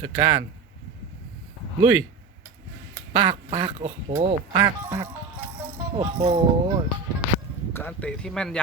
จัดการ ลุย ปากปากโอ้โห ปากปากโอ้โห การเตะที่แม่นย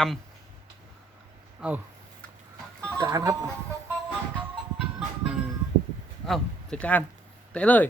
ำ เอาการครับ เอาจัดการ เตะเลย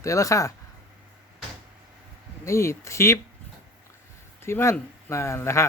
เตะแล้วค่ะ นี่ทิปที่มันนั่นแหละค่ะ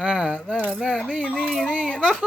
อ่าน่าน่านี่นี่นี่โอ้โห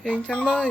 เก่งจังเลย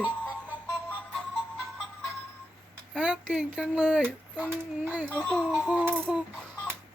อะเก่งจังเลยต้องนี่โอ้โห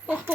โอ้โห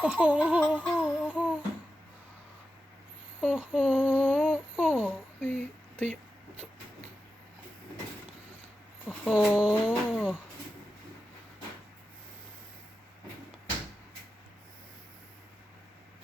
โอ้โหโอ้โหโอ้โหโอ้โหนี่ที่โอ้โห